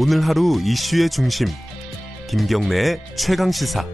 오늘 하루 이슈의 중심 김경래의 최강 시사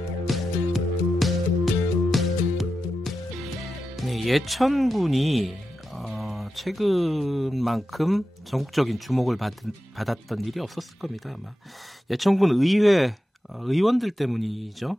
네, 예천군이 어, 최근만큼 전국적인 주목을 받은, 받았던 일이 없었을 겁니다. 아마 예천군 의회 어, 의원들 때문이죠.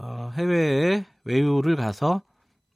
어, 해외에 외유를 가서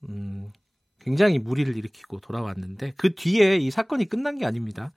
음, 굉장히 무리를 일으키고 돌아왔는데 그 뒤에 이 사건이 끝난 게 아닙니다.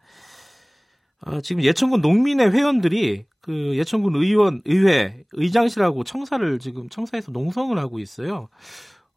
어, 지금 예천군 농민의 회원들이 그 예천군 의원 의회 의장실하고 청사를 지금 청사에서 농성을 하고 있어요.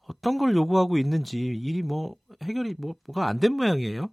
어떤 걸 요구하고 있는지 일이 뭐 해결이 뭐 뭐가 안 된 모양이에요.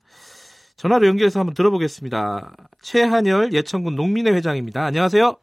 전화로 연결해서 한번 들어보겠습니다. 최한열 예천군 농민회 회장입니다. 안녕하세요.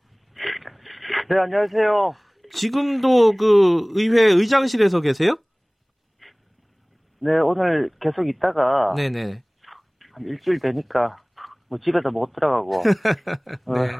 네, 안녕하세요. 지금도 그 의회 의장실에서 계세요? 네, 오늘 계속 있다가 네네. 한 일주일 되니까 뭐 집에서 못 들어가고 어, 네.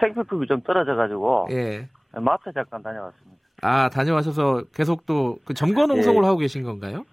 생필품이 좀 떨어져가지고 예. 마트 잠깐 다녀왔습니다. 아 다녀와셔서 계속 또 그 점거 농성을 예. 하고 계신 건가요?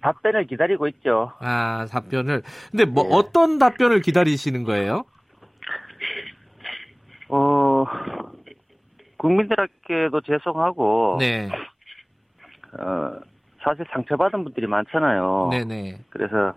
답변을 기다리고 있죠. 아 답변을. 근데 뭐 예. 어떤 답변을 기다리시는 거예요? 어, 국민들에게도 죄송하고 네. 어, 사실 상처받은 분들이 많잖아요. 네네. 그래서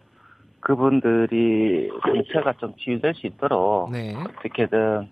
그분들이 상처가 좀 치유될 수 있도록 네. 어떻게든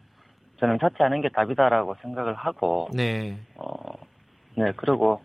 저는 자퇴하는 게 답이다라고 생각을 하고 네. 어, 네, 그리고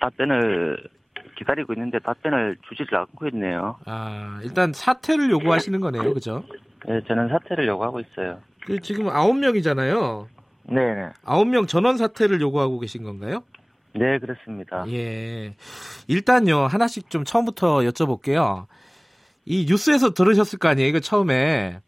답변을 기다리고 있는데 답변을 주지를 않고 있네요. 아 일단 사퇴를 요구하시는 거네요, 그죠? 네, 저는 사퇴를 요구하고 있어요. 그 지금 아홉 명이잖아요. 네네. 아홉 명 전원 사퇴를 요구하고 계신 건가요? 네, 그렇습니다. 예. 일단요, 하나씩 좀 처음부터 여쭤볼게요. 이 뉴스에서 들으셨을 거 아니에요, 이거 처음에.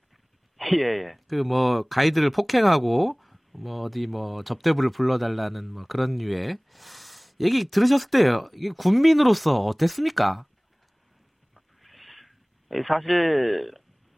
예, 예. 그 뭐, 가이드를 폭행하고, 뭐, 어디 뭐, 접대부를 불러달라는 뭐 그런 류의. 얘기 들으셨을 때요, 이게 군민으로서 어땠습니까? 이 사실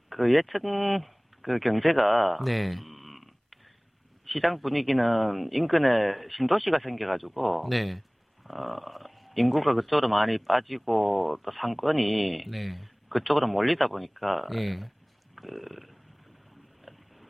그 예천 그 경제가 네. 시장 분위기는 인근에 신도시가 생겨가지고 네. 어, 인구가 그쪽으로 많이 빠지고 또 상권이 네. 그쪽으로 몰리다 보니까 예. 그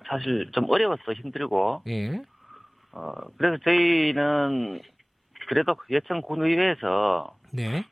사실 좀 어려웠어 힘들고 예. 어, 그래서 저희는 그래도 예천 군의회에서 네.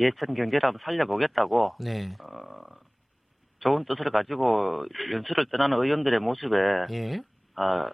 예천 경제를 한번 살려보겠다고 네. 어, 좋은 뜻을 가지고 연수를 떠나는 의원들의 모습에 예. 아,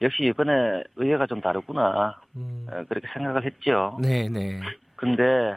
역시 이번에 의회가 좀 다르구나 음. 어, 그렇게 생각을 했죠. 네, 네. 근데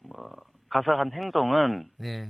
뭐 가서 한 행동은 네.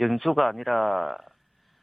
연수가 아니라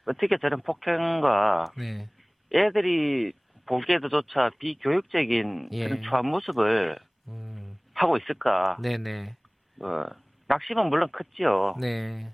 어떻게 저런 폭행과 네. 애들이 보기에도조차 비교육적인 예. 그런 추한 모습을 음. 하고 있을까? 네, 네. 어, 낙심은 물론 컸지요. 네.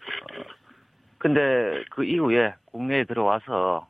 근데 그 이후에 국내에 들어와서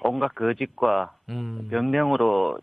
온갖 거짓과 음. 변명으로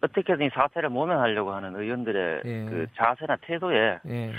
어떻게든 이 사태를 모면하려고 하는 의원들의 예. 그 자세나 태도에 예.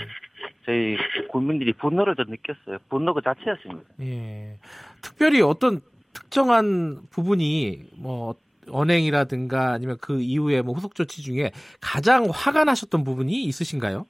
저희 국민들이 분노를 좀 느꼈어요. 분노 그 자체였습니다. 예. 특별히 어떤 특정한 부분이 뭐 언행이라든가 아니면 그 이후에 뭐 후속 조치 중에 가장 화가 나셨던 부분이 있으신가요?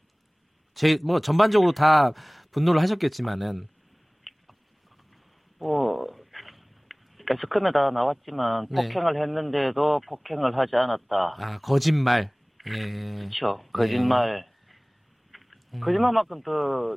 제 뭐 전반적으로 다 분노를 하셨겠지만은 뭐 에스컴에 다 나왔지만 네. 폭행을 했는데도 폭행을 하지 않았다. 아 거짓말. 예. 그렇죠. 거짓말. 음. 거짓말만큼 더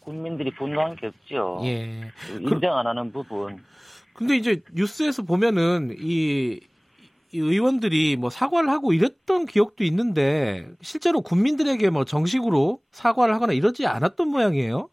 국민들이 분노한 게 없죠. 예. 인정 안 하는 부분. 근데 이제 뉴스에서 보면은 이, 이 의원들이 뭐 사과를 하고 이랬던 기억도 있는데 실제로 국민들에게 뭐 정식으로 사과를 하거나 이러지 않았던 모양이에요.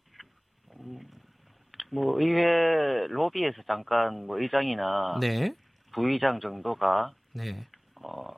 뭐 의회 로비에서 잠깐 뭐 의장이나 네. 부의장 정도가 네. 어,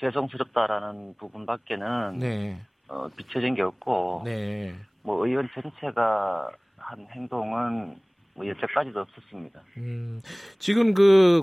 죄송스럽다라는 부분밖에는 네. 어, 비춰진 게 없고 네. 뭐 의원 전체가 한 행동은 뭐 여태까지도 없었습니다. 음, 지금 그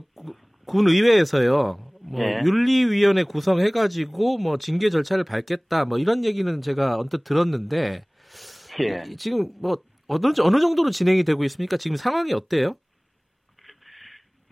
군 의회에서요. 뭐 네. 윤리위원회 구성해가지고 뭐 징계 절차를 밟겠다. 뭐 이런 얘기는 제가 언뜻 들었는데 예. 이- 지금 뭐 어느 어느 정도로 진행이 되고 있습니까? 지금 상황이 어때요?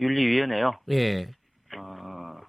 윤리위원회요. 예. 어,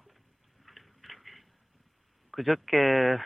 그저께 어,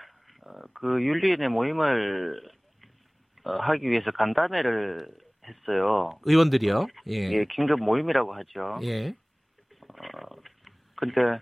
그 윤리위원회 모임을 어, 하기 위해서 간담회를 했어요. 의원들이요. 예. 예, 긴급 모임이라고 하죠. 예. 근데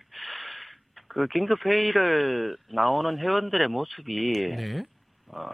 그 긴급 회의를 나오는 회원들의 모습이 네. 어,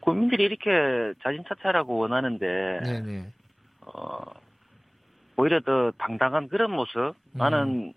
국민들이 이렇게 자진 사퇴하라고 원하는데 네, 네. 어, 오히려 더 당당한 그런 모습. 음. 나는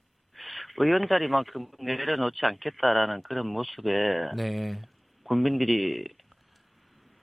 의원 자리만큼 내려놓지 않겠다라는 그런 모습에 네. 국민들이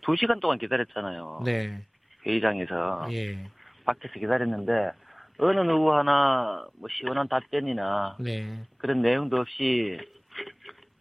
두 시간 동안 기다렸잖아요. 네. 회의장에서 예. 밖에서 기다렸는데 어느 누구 하나 뭐 시원한 답변이나 네. 그런 내용도 없이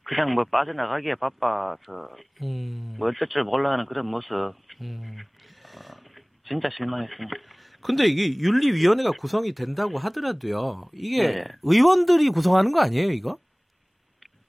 그냥 뭐 빠져나가기에 바빠서 음. 뭐 어쩔 줄 몰라 하는 그런 모습 음. 진짜 실망했습니다. 근데 이게 윤리위원회가 구성이 된다고 하더라도요. 이게 네. 의원들이 구성하는 거 아니에요, 이거?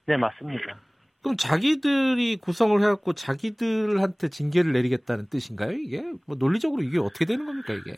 네 맞습니다. 그럼 자기들이 구성을 해갖고 자기들한테 징계를 내리겠다는 뜻인가요? 이게 뭐 논리적으로 이게 어떻게 되는 겁니까 이게?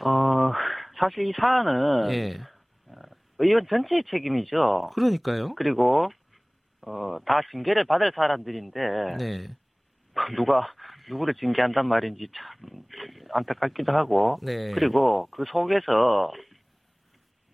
어 사실 이 사안은 예, 의원 전체의 책임이죠. 그러니까요. 그리고 어, 다 징계를 받을 사람들인데 네, 누가 누구를 징계한단 말인지 참 안타깝기도 하고 네. 그리고 그 속에서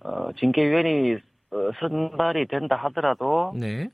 어, 징계위원이 어, 선발이 된다 하더라도 네.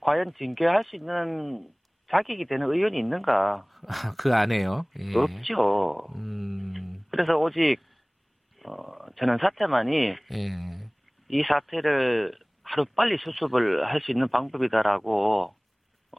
과연 징계할 수 있는 자격이 되는 의원이 있는가 아, 그 안에요. 예. 없죠. 음, 그래서 오직 어, 저는 사태만이 예. 이 사태를 하루 빨리 수습을 할 수 있는 방법이다라고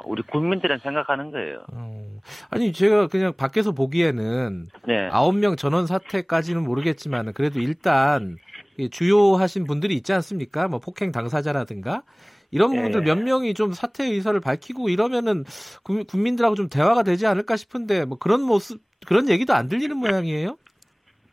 우리 국민들은 생각하는 거예요. 음. 아니 제가 그냥 밖에서 보기에는 네. 아홉 명 전원 사태까지는 모르겠지만 그래도 일단 이 주요하신 분들이 있지 않습니까? 뭐 폭행 당사자라든가 이런 예. 분들 몇 명이 좀 사퇴 의사를 밝히고 이러면은 국- 국민들하고 좀 대화가 되지 않을까 싶은데 뭐 그런 모습 그런 얘기도 안 들리는 모양이에요?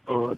어,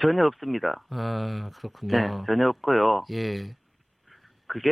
전혀 없습니다. 아 그렇군요. 네, 전혀 없고요. 예, 그게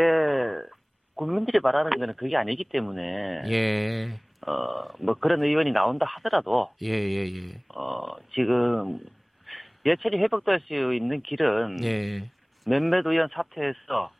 국민들이 말하는 거는 그게 아니기 때문에 예, 어, 뭐 그런 의원이 나온다 하더라도 예, 예, 예, 어, 지금 예천이 회복될 수 있는 길은 예, 몇몇 의원 사퇴해서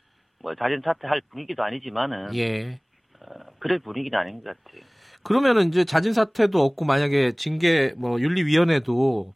뭐 자진 사퇴할 분위기도 아니지만은 예. 어, 그럴 분위기는 아닌 것 같아요. 그러면은 이제 자진 사퇴도 없고 만약에 징계 뭐 윤리위원회도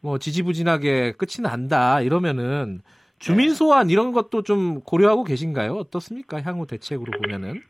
뭐 지지부진하게 끝이 난다 이러면은 주민 네. 소환 이런 것도 좀 고려하고 계신가요? 어떻습니까? 향후 대책으로 보면은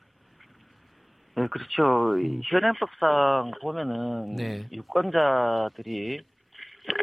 네, 그렇죠. 이 현행법상 보면은 네. 유권자들이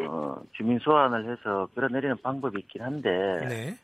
어, 주민 소환을 해서 끌어내리는 방법이 있긴 한데 네.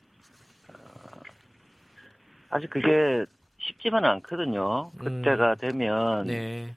사실 그게 쉽지만은 않거든요. 음. 그때가 되면 네.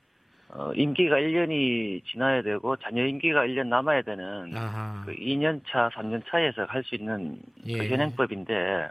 어, 임기가 1년이 지나야 되고 자녀 임기가 1년 남아야 되는 아하. 그 2년 차, 3년 차에서 할 수 있는 그 예. 현행법인데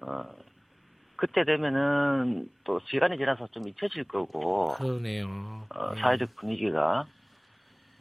어, 그때 되면은 또 시간이 지나서 좀 잊혀질 거고 그러네요. 어, 예. 사회적 분위기가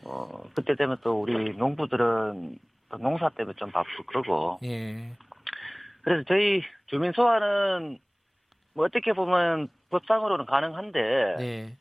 어, 그때 되면 또 우리 농부들은 또 농사 때문에 좀 바쁘고 그러고 예. 그래서 저희 주민 소환은 뭐 어떻게 보면 법상으로는 가능한데 네.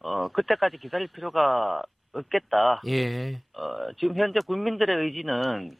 어, 그때까지 기다릴 필요가 없겠다. 예. 어, 지금 현재 국민들의 의지는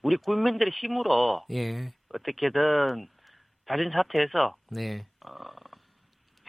우리 국민들의 힘으로 예. 어떻게든 자진 사퇴해서 네. 어,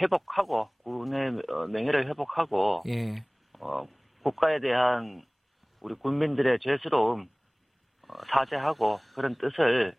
회복하고 군의 어, 명예를 회복하고 예. 어, 국가에 대한 우리 국민들의 죄스러움 어, 사죄하고 그런 뜻을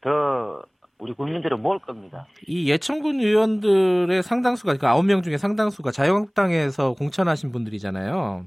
더 우리 국민들은 모을 겁니다. 이 예천군 의원들의 상당수가 그러니까 9명 중에 상당수가 자유한국당에서 공천하신 분들이잖아요.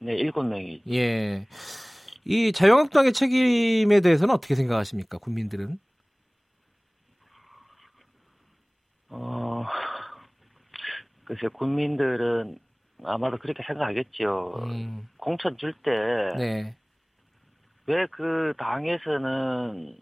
네, 일곱 명이 예. 이 자유한국당의 책임에 대해서는 어떻게 생각하십니까? 국민들은? 어, 글쎄 국민들은 아마도 그렇게 생각하겠죠. 음, 공천 줄때왜 네. 그 당에서는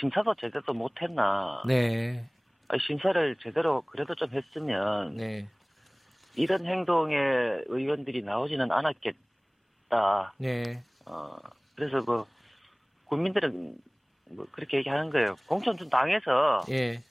심사도 제대로 못했나? 네. 심사를 제대로 그래도 좀 했으면 네. 이런 행동에 의원들이 나오지는 않았겠다. 네. 어, 그래서 그 국민들은 뭐 그렇게 얘기하는 거예요. 공천 준 당에서 예.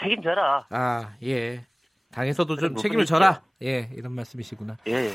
책임져라. 아, 예. 당에서도 좀 책임을 져라. 예, 이런 말씀이시구나. 예.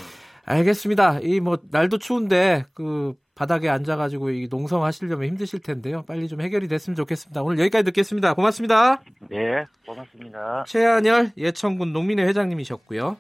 알겠습니다. 이 뭐 날도 추운데 그 바닥에 앉아가지고 이 농성 하시려면 힘드실 텐데요. 빨리 좀 해결이 됐으면 좋겠습니다. 오늘 여기까지 듣겠습니다. 고맙습니다. 네, 고맙습니다. 최한열 예천군 농민회 회장님이셨고요.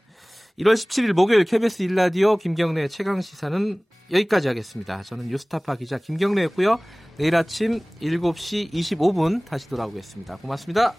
1월 17일 목요일 KBS 일라디오 김경래 최강 시사는 여기까지 하겠습니다. 저는 뉴스타파 기자 김경래였고요. 내일 아침 7시 25분 다시 돌아오겠습니다. 고맙습니다.